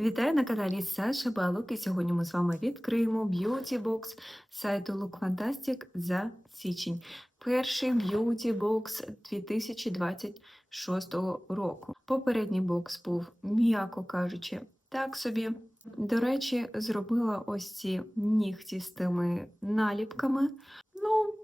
Вітаю на каналі Саша Балук і сьогодні ми з вами відкриємо Box сайту Look Fantastic за січень. Перший Box 2026 року. Попередній бокс був, м'яко кажучи, так собі. До речі, зробила ось ці нігті з тими наліпками. Ну,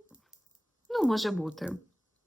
ну, може бути.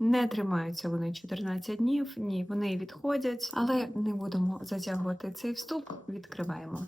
Не тримаються вони 14 днів, ні, вони відходять, але не будемо затягувати цей вступ, відкриваємо.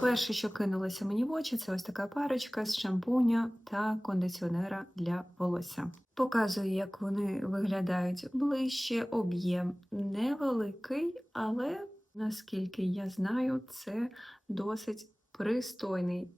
Перше, що кинулося мені в очі, це ось така парочка з шампуня та кондиціонера для волосся. Показую, як вони виглядають ближче, об'єм невеликий, але наскільки я знаю, це досить пристойний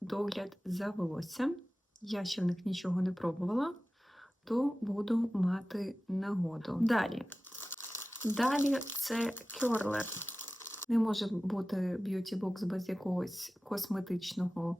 догляд за волоссям я ще в них нічого не пробувала, то буду мати нагоду. Далі. Далі це кьорлер. Не може бути б'юті-бокс без якогось косметичного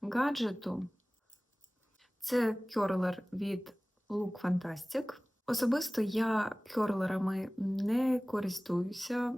гаджету. Це кьорлер від Look Fantastic. Особисто я кьорлерами не користуюся,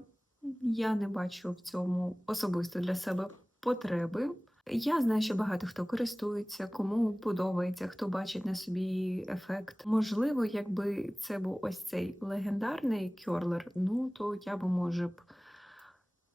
я не бачу в цьому особисто для себе потреби. Я знаю, що багато хто користується, кому подобається, хто бачить на собі ефект. Можливо, якби це був ось цей легендарний кьорлер, ну то я б, може б,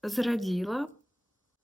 зраділа.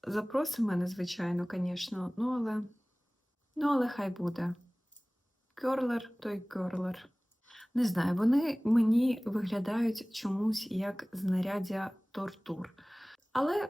Запроси мене, звичайно, звісно, ну але ну, але хай буде. Кьорлер той кьорлер. Не знаю, вони мені виглядають чомусь як знаряддя тортур. Але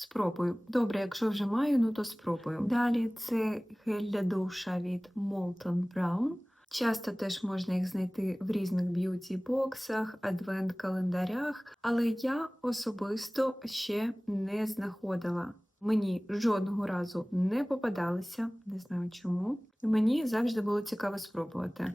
Спробую. Добре, якщо вже маю, ну то спробую. Далі це гель для душа від Molton Brown. Часто теж можна їх знайти в різних б'юті-боксах, адвент-календарях, але я особисто ще не знаходила. Мені жодного разу не попадалися, не знаю чому. Мені завжди було цікаво спробувати.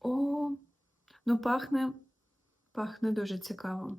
О, ну пахне, пахне дуже цікаво.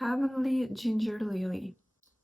Heavenly Ginger Lily.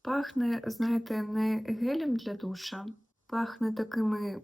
Пахне, знаєте, не гелем для душа, пахне такими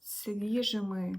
свіжими,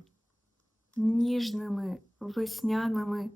ніжними, весняними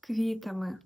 квітами.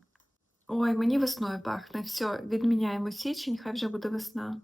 Ой, мені весною пахне. Все, відміняємо січень, хай вже буде весна.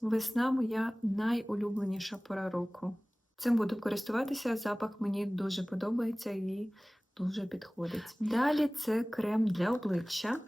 Весна моя найулюбленіша пора року. Цим буду користуватися, запах мені дуже подобається і дуже підходить. Далі це крем для обличчя.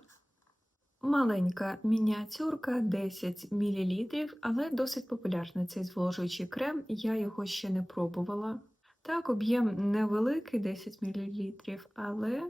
Маленька мініатюрка 10 мл, але досить популярний цей зволожуючий крем, я його ще не пробувала. Так, об'єм невеликий 10 мл, але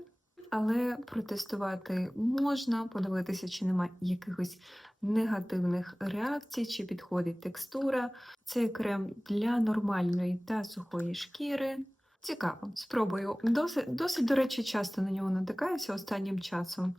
але протестувати можна, подивитися, чи немає якихось негативних реакцій, чи підходить текстура. Цей крем для нормальної та сухої шкіри. Цікаво, спробую. Досить, досить, до речі, часто на нього натикаюся останнім часом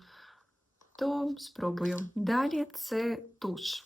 то спробую. Далі це туш.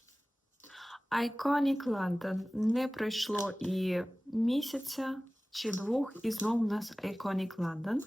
Iconic London. Не пройшло і місяця чи двох, і знову у нас Iconic London.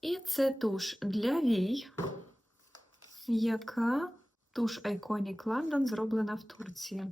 І це туш для вій, яка туш Iconic London зроблена в Турції.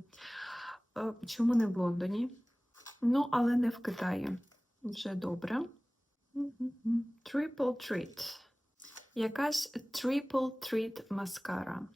Е, чому не в Лондоні? Ну, але не в Китаї. Вже добре. Triple Treat якась Triple Treat маскара.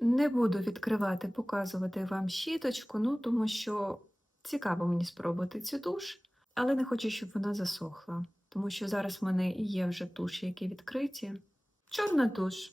Не буду відкривати, показувати вам щіточку, ну тому що цікаво мені спробувати цю туш, але не хочу, щоб вона засохла, тому що зараз в мене є вже туші, які відкриті. Чорна туш.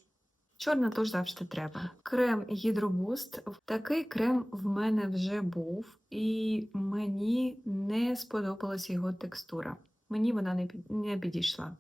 Чорна туш завжди треба. Крем Гідробуст. Такий крем в мене вже був, і мені не сподобалася його текстура. Мені вона не підійшла.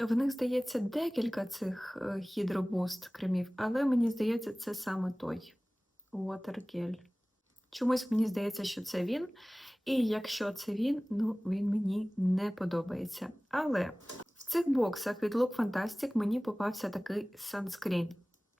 В них здається декілька цих гідробуст кремів, але мені здається, це саме той Watergel. Чомусь мені здається, що це він. І якщо це він, ну він мені не подобається. Але в цих боксах від Look Fantastic мені попався такий санскрін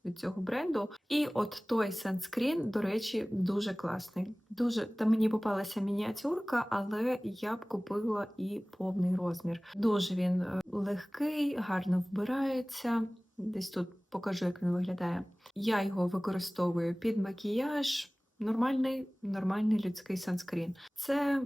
від цього бренду. І от той санскрін, до речі, дуже класний. Дуже Та мені попалася мініатюрка, але я б купила і повний розмір. Дуже він е, легкий, гарно вбирається. Десь тут покажу, як він виглядає. Я його використовую під макіяж. Нормальний нормальний людський санскрін. Це,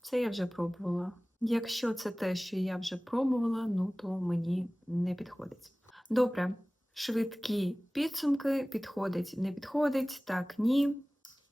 Це я вже пробувала. Якщо це те, що я вже пробувала, ну то мені не підходить. Добре, швидкі підсумки підходить, не підходить, так, ні.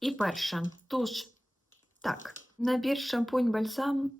І перша туш. Так, набір шампунь бальзам.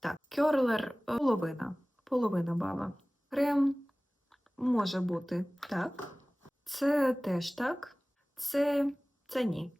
Так, кьорлер е, половина. Половина бала. Крем може бути так. Це теж так. Це, це ні.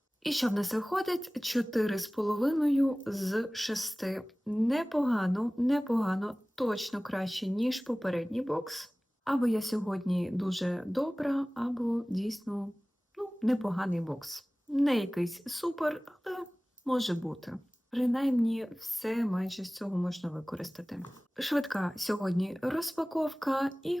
І що в нас виходить? 4,5 з 6. Непогано, непогано, точно краще, ніж попередній бокс. Або я сьогодні дуже добра, або дійсно ну, непоганий бокс. Не якийсь супер, але може бути. Принаймні, все майже з цього можна використати. Швидка сьогодні розпаковка і,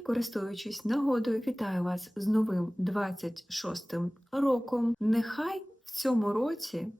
користуючись нагодою, вітаю вас з новим 26-м роком. Нехай в цьому році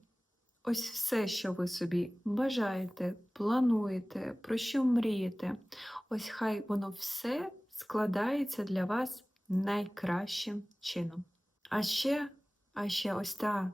ось все, що ви собі бажаєте, плануєте, про що мрієте, ось хай воно все складається для вас найкращим чином. А ще, а ще ось та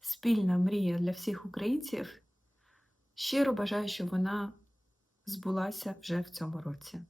спільна мрія для всіх українців. Щиро бажаю, щоб вона збулася вже в цьому році.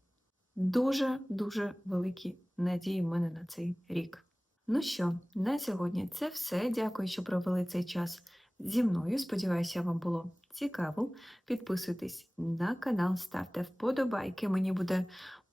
Дуже дуже великі надії в мене на цей рік. Ну що, на сьогодні це все. Дякую, що провели цей час зі мною. Сподіваюся, вам було цікаво. Підписуйтесь на канал, ставте вподобайки. Мені буде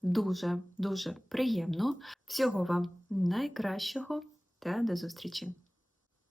дуже дуже приємно. Всього вам найкращого та до зустрічі!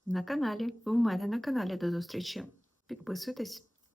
На каналі, в мене на каналі до зустрічі. Підписуйтесь.